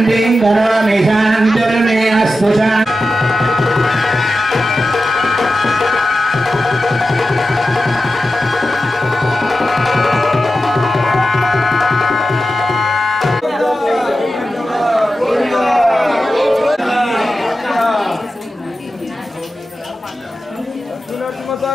शान्तिं करोमि शान्तिर्मे अस्तु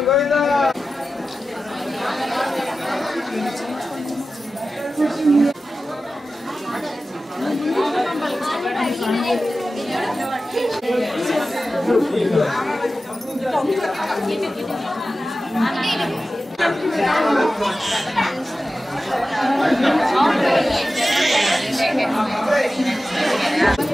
Goinda!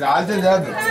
శాంతిం కరోమి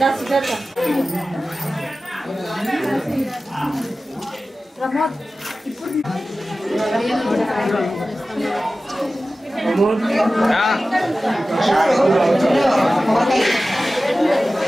Da sujata. Pramod.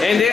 ఏంటి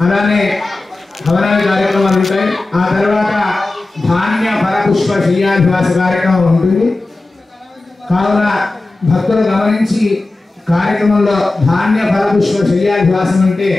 అలానే భవనాది కార్యక్రమాలు ఉంటాయి ఆ తర్వాత ధాన్య ఫలపుష్ప పుష్ప కార్యక్రమం ఉంటుంది. కావున భక్తులు గమనించి కార్యక్రమంలో ధాన్య ఫలపుష్ప పుష్ప అంటే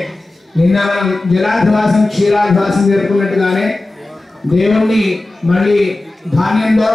నిన్న మనం జలాధ్వాసం క్షీరాధ్వాసం జరుపుకున్నట్టుగానే దేవుణ్ణి మళ్ళీ ధాన్యంలో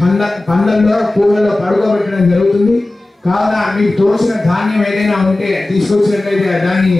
పండ్ల పండ్లల్లో పూలలో పడుకోబెట్టడం జరుగుతుంది. కావున మీకు తోచిన ధాన్యం ఏదైనా ఉంటే తీసుకొచ్చినట్లయితే దాన్ని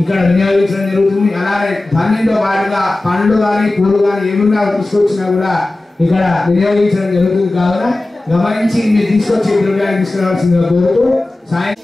ఇక్కడ వినియోగించడం జరుగుతుంది అలాగే ధాన్యంతో పాటుగా పండ్లు కానీ పూలు కానీ ఏమున్నా తీసుకొచ్చినా కూడా ఇక్కడ వినియోగించడం జరుగుతుంది కావున గమనించి మీరు తీసుకొచ్చి ద్రవ్యాన్ని తీసుకురావాల్సిందిగా కోరుతూ సాయం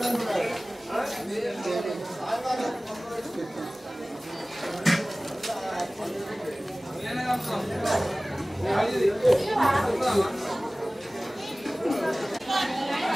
Thank you.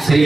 శ్రీ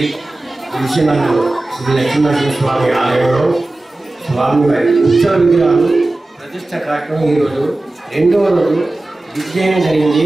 విశ్వనాథ్ శ్రీ లక్ష్మీనరసింహ స్వామి ఆలయంలో స్వామివారి ఉత్సవ విగ్రహాలు ప్రతిష్ట కార్యక్రమం ఈరోజు రెండవ రోజు విజయం జరిగింది.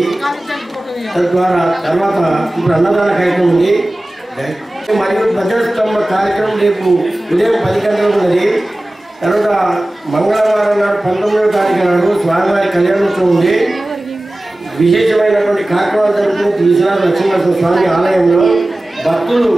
తద్వారా తర్వాత ఇప్పుడు అన్నదాన కార్యక్రమం ఉంది. మరియు ధ్వజస్తంభ కార్యక్రమం రేపు ఉదయం పది గంటలకు ఉన్నది. తర్వాత మంగళవారం నాడు పంతొమ్మిదవ తారీఖు నాడు స్వామివారి కళ్యాణోత్సవం ఉంది. విశేషమైనటువంటి కార్యక్రమాలు జరుగుతున్న విశ్వనాథ లక్ష్మీనరసింహ స్వామి ఆలయంలో భక్తులు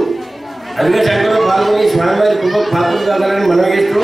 అధిక సంఖ్యలో పాల్గొని స్వామివారి కృప పాత్రలు కాగలని మనవేస్తూ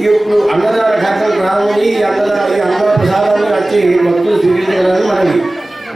ఈ ఇప్పుడు అన్నదాన కార్యక్రమం ప్రారంభమై ఈ అన్నదాన ఈ అన్న ప్రసాదాన్ని వచ్చి భక్తులు స్వీకరించగలని మనకి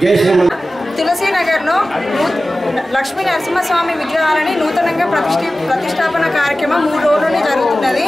జయ శ్రీమన్ తులసీనగర్లో నూ- లక్ష్మీ నరసింహస్వామి విగ్రహాలని నూతనంగా ప్రతిష్ఠి ప్రతిష్టాపన కార్యక్రమం మూడు రోజులు జరుగుతున్నది.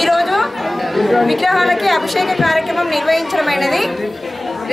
ఈరోజు విగ్రహాలకి అభిషేక కార్యక్రమం నిర్వహించడమైనది.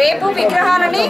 రేపు విగ్రహాలని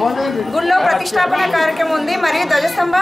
గుళ్ళో ప్రతిష్టాపన కార్యక్రమం ఉంది. మరియు ధ్వజస్తంభ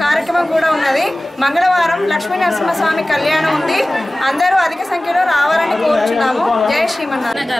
కార్యక్రమం కూడా ఉన్నది. మంగళవారం లక్ష్మీ నరసింహస్వామి కళ్యాణం ఉంది. అందరూ అధిక సంఖ్యలో రావాలని కోరుచున్నాము. జయ శ్రీమన్నారాయణ.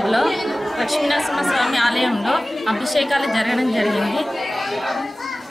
లక్ష్మీ నరసింహస్వామి ఆలయంలో అభిషేకాలు జరగడం జరిగింది.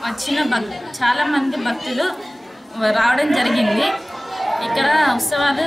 వచ్చిన భక్ చాలామంది భక్తులు రావడం జరిగింది. ఇక్కడ ఉత్సవాలు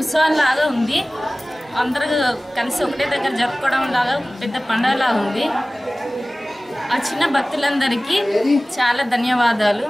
ఉత్సవాల్లాగా ఉంది. అందరూ కలిసి ఒకటే దగ్గర జరుపుకోవడం లాగా పెద్ద పండుగలాగా ఉంది. వచ్చిన భక్తులందరికీ చాలా ధన్యవాదాలు.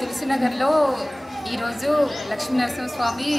తులసినగర్లో ఈరోజు లక్ష్మీ నరసింహస్వామి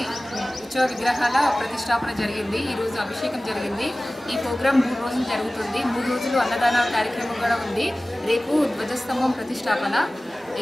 ఉత్సవ విగ్రహాల ప్రతిష్టాపన జరిగింది. ఈరోజు అభిషేకం జరిగింది. ఈ ప్రోగ్రాం మూడు రోజులు జరుగుతుంది. మూడు రోజులు అన్నదాన కార్యక్రమం కూడా ఉంది. రేపు ధ్వజస్తంభం ప్రతిష్టాపన.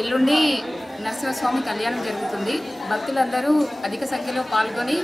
ఎల్లుండి నరసింహస్వామి కళ్యాణం జరుగుతుంది. భక్తులందరూ అధిక సంఖ్యలో పాల్గొని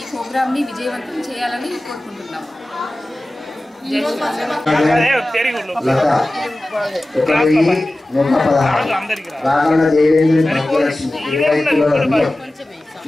ఈ ప్రోగ్రాంని విజయవంతం చేయాలని కోరుకుంటున్నాం. లత ఒక వెయ్యి నూట పదహారు. రాగల దేవేంద్ర భాగ్యలక్ష్మి ఇరవై కిలోల బియ్యం.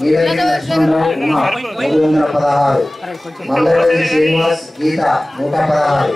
నీలగిరి లక్ష్మణరావు ఉమా మూడు వందల పదహారు. మల్లవల్లి శ్రీనివాస్ గీత నూట పదహారు.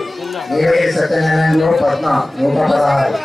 నీలగిరి సత్యనారాయణరావు పద్మ నూట పదహారు.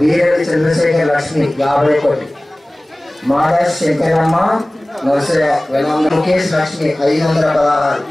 బీరెడ్డి చంద్రశేఖర్ లక్ష్మి యాభై ఒకటి మాధవ్ శంకరమ్మ వందల ముఖేష్ లక్ష్మి ఐదు వందల పదహారు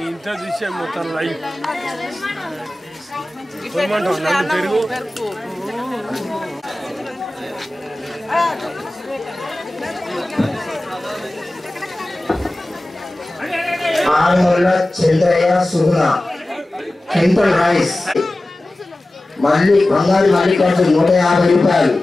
ఆరుమల్ల చంద్రయ్య సుగుణ. కెంపల్ రైస్. మళ్ళీ బంగారు మల్లికార్జున్ నూట యాభై రూపాయలు.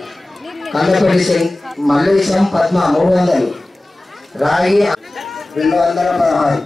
కందపల్లి సింగ్ మల్లేశం పద్మ మూడు వందలు. రాగి రెండు వందల పదహారు.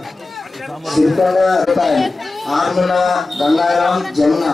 సిరికొండ రూపాయలు ఆరుమల గంగారాం జమున.